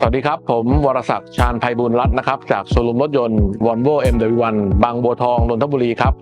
สวัสดีครับ ผมวรศักดิ์ชาญภัยบุญรัตน์นะครับ จากโชว์รูมรถยนต์ Volvo MW1 บางบัวทองนนทบุรีครับ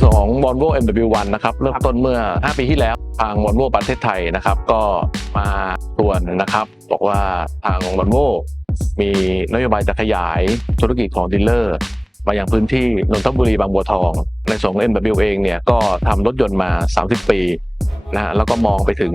ส่วนของ Volvo MW1 นะครับเริ่มต้นเมื่อ 5 ปีที่แล้วทาง Volvo ประเทศไทยนะครับ ก็มาชวนนะครับ บอกว่าทาง Volvo มีนโยบายจะขยายธุรกิจของดีลเลอร์มายังพื้นที่นนทบุรีบางบัวทอง ในส่วนของ MW เองเนี่ยก็ทำรถยนต์มา 30 ปี นะฮะแล้วก็มองไปถึง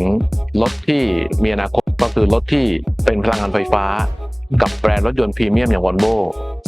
รถที่มีอนาคตก็คือรถที่เป็นพลังงานไฟฟ้า กับแบรนด์รถยนต์พรีเมียมอย่างวอลโว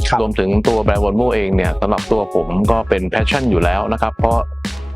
ครับรวมถึงตัวแบรนด์วอลโวเองเนี่ยสำหรับตัวผมก็เป็นแพชชั่นอยู่แล้วนะครับ เพราะ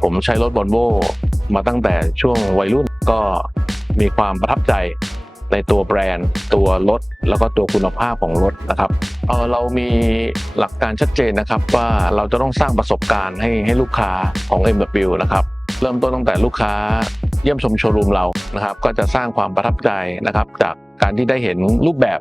ผมใช้รถวอลโวมาตั้งแต่ช่วงวัยรุ่นก็มีความประทับใจในตัวแบรนด์ตัวรถ แล้วก็ตัวคุณภาพของรถนะครับเอ่อเรามีหลักการชัดเจนนะครับว่าเราจะต้องสร้างประสบการณ์ให้ให้ลูกค้าของ MW นะครับ เริ่มต้นตั้งแต่ลูกค้าเยี่ยมชมโชว์รูมเรานะครับ ก็จะสร้างความประทับใจนะครับ จากการที่ได้เห็นรูปแบบ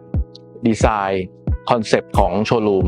ดีไซน์คอนเซปต์ของโชว์รูม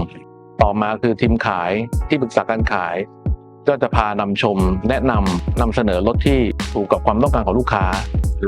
ต่อมาคือทีมขายที่ปรึกษาการขาย ก็จะพานำชม แนะนำนำเสนอรถที่ถูกกับความต้องการของลูกค้า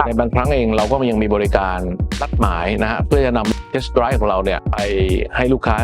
ในบางครั้งเองเราก็ยังมีบริการนัดหมายนะฮะเพื่อจะนำเทสต์ไดรฟ์ของเราเนี่ยไปให้ลูกค้า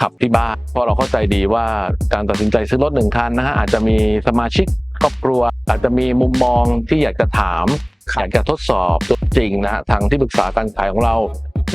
ขับที่บ้านเพราะเราเข้าใจดีว่าการตัดสินใจซื้อรถหนึ่งคันนะฮะอาจจะมีสมาชิกครอบครัว อาจจะมีมุมมองที่อยากจะถามครับอยากจะทดสอบตัวจริงนะฮะทางที่ปรึกษาการขายของเรา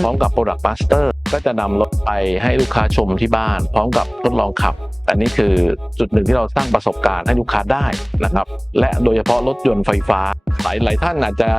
พร้อมกับ Product Master ก็จะนำรถไปให้ลูกค้าชมที่บ้าน พร้อมกับทดลองขับ อันนี้คือจุดหนึ่งที่เราสร้างประสบการณ์ให้ลูกค้าได้นะครับ และโดยเฉพาะรถยนต์ไฟฟ้า หลายหลายท่านอาจจะ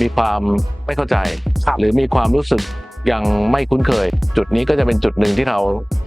มีความไม่เข้าใจครับหรือมีความรู้สึกยังไม่คุ้นเคย จุดนี้ก็จะเป็นจุดหนึ่งที่เรา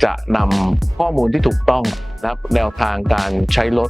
จะนำข้อมูลที่ถูกต้องนะครับแนวทางการใช้รถ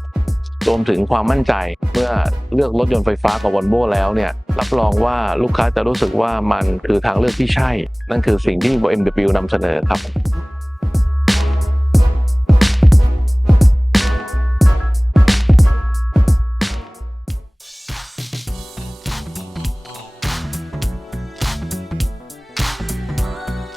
รวมถึงความมั่นใจเมื่อเลือกรถยนต์ไฟฟ้ากับวอลโวแล้วเนี่ยรับรองว่าลูกค้าจะรู้สึกว่ามันคือทางเลือกที่ใช่ นั่นคือสิ่งที่ BMW นำเสนอครับ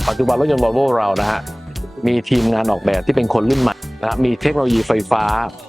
ปัจจุบันรถยนต์ Volvo เรานะฮะ มีทีมงานออกแบบที่เป็นคนรุ่นใหม่นะมีเทคโนโลยีไฟฟ้า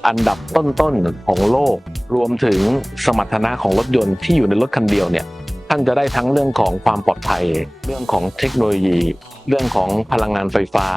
อันดับต้นๆของโลก รวมถึงสมรรถนะของรถยนต์ที่อยู่ในรถคันเดียวเนี่ยท่านจะได้ทั้งเรื่องของความปลอดภัย เรื่องของเทคโนโลยี เรื่องของพลังงานไฟฟ้า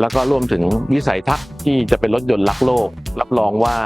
แล้วก็รวมถึงวิสัยทัศน์ที่จะเป็นรถยนต์รักโลก รับรองว่า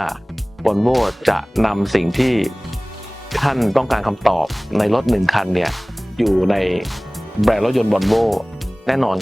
Volvo จะนำสิ่งที่ท่านต้องการคำตอบในรถหนึ่งคันเนี่ยอยู่ในแบรนด์รถยนต์ Volvo แน่นอน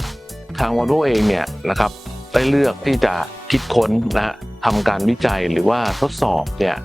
ทาง Volvo เองเนี่ยนะครับได้เลือกที่จะคิดค้นนะฮะทำการวิจัยหรือว่าทดสอบเนี่ย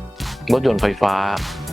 รถยนต์ไฟฟ้า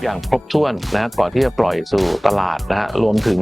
อย่างครบถ้วนนะก่อนที่จะปล่อยสู่ตลาดนะฮะรวมถึง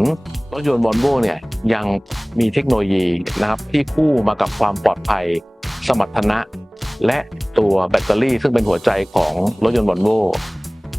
รถยนต์ Volvo เนี่ยยังมีเทคโนโลยีนะครับที่คู่มากับความปลอดภัยสมรรถนะ และตัวแบตเตอรี่ซึ่งเป็นหัวใจของรถยนต์ Volvo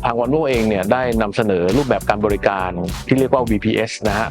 ทาง Volvo เองเนี่ยได้นำเสนอรูปแบบการบริการที่เรียกว่า VPS นะฮะ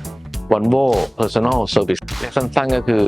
Volvo Personal Service เรียกสั้นๆก็คือ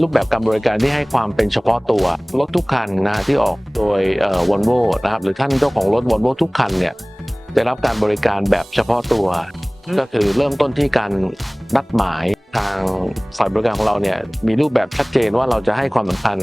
รูปแบบการบริการที่ให้ความเป็นเฉพาะตัว รถทุกคันนะที่ออกโดยเอ่อ Volvo นะครับหรือท่านเจ้าของรถ Volvo ทุกคันเนี่ยได้รับการบริการแบบเฉพาะตัว ก็คือเริ่มต้นที่การนัดหมายทางฝ่ายบริการของเราเนี่ยมีรูปแบบชัดเจนว่าเราจะให้ความสำคัญ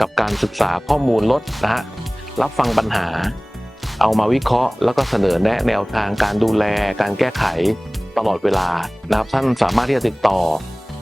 กับการศึกษาข้อมูลรถนะฮะรับฟังปัญหา เอามาวิเคราะห์ แล้วก็เสนอแนะแนวทางการดูแลการแก้ไข ตลอดเวลานะครับท่านสามารถที่จะติดต่อ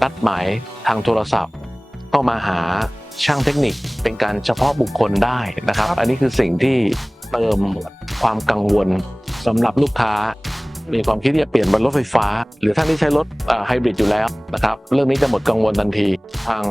นัดหมายทางโทรศัพท์ เข้ามาหาช่างเทคนิคเป็นการเฉพาะบุคคลได้นะครับ อันนี้คือสิ่งที่เติมความกังวลสำหรับลูกค้า มีความคิดที่จะเปลี่ยนเป็นรถไฟฟ้า หรือท่านที่ใช้รถไฮบริดอยู่แล้วนะครับ เรื่องนี้จะหมดกังวลทันทีทาง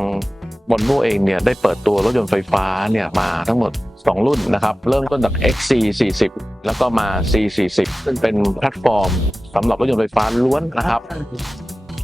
บอนโ o เองเนี่ยได้เปิดตัวรถยนต์ไฟฟ้าเนี่ยมาทั้งหมด 2 รุ่นนะครับ เริ่มต้นจาก XC40 แล้วก็มา C40 ซึ่งเป็นแพลตฟอร์มสำหรับรถยนต์ไฟฟ้าล้วนนะครับ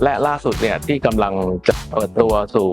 และล่าสุดเนี่ยที่กำลังจะเปิดตัวสู่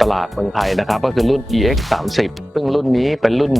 ตลาดเมืองไทยนะครับ ก็คือรุ่น EX 3 0 ซึ่งรุ่นนี้เป็นรุ่น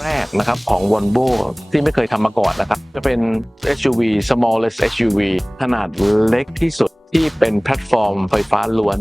แรกนะครับของ Volvo ที่ไม่เคยทำมาก่อนนะครับ จะเป็น SUV smallest SUV ขนาดเล็กที่สุดที่เป็นแพลตฟอร์มไฟฟ้าล้วน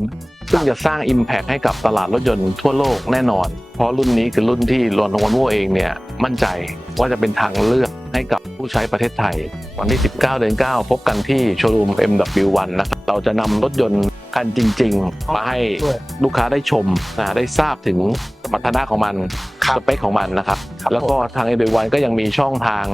ซึ่งจะสร้าง Impact ให้กับตลาดรถยนต์ทั่วโลกแน่นอน เพราะรุ่นนี้คือรุ่นที่รอนของ Volvo เองเนี่ยมั่นใจว่าจะเป็นทางเลือก ให้กับผู้ใช้ประเทศไทย วันที่ 19 เดือน 9 พบกันที่โชว์รูม MW1 นะครับเราจะนำรถยนต์คันจริง ๆ มาให้ด้วยลูกค้าได้ชมนะได้ทราบถึงสมรรถนะของมันครับสเปคของมันนะครับครับ แล้วก็ทาง MW1 ก็ยังมีช่องทาง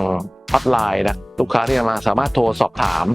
ฮอตไลน์นะลูกค้าที่จะมาสามารถโทรสอบถาม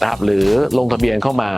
นะครับหรือลงทะเบียนเข้ามา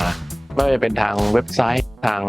ไม่ว่าจะเป็นทางเว็บไซต์ทาง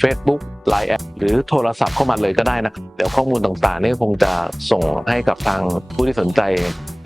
Facebook Line แอปหรือโทรศัพท์เข้ามาเลยก็ได้นะครับเดี๋ยวข้อมูลต่างๆนี่คงจะส่งให้กับทางผู้ที่สนใจ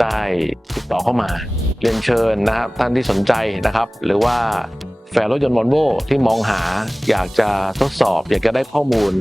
ได้ติดต่อเข้ามา เรียนเชิญนะครับท่านที่สนใจนะครับ หรือว่าแฟนรถยนต์วอลโวที่มองหาอยากจะทดสอบ อยากจะได้ข้อมูล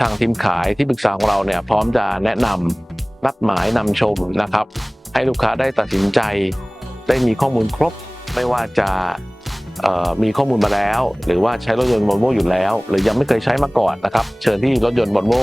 ทางทีมขายที่ปรึกษาของเราเนี่ยพร้อมจะแนะนำนัดหมายนำชมนะครับ ให้ลูกค้าได้ตัดสินใจ ได้มีข้อมูลครบ ไม่ว่าจะมีข้อมูลมาแล้ว หรือว่าใช้รถยนต์ Volvo อยู่แล้ว หรือยังไม่เคยใช้มาก่อนนะครับ เชิญที่รถยนต์ Volvo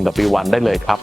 MW1 ได้เลยครับ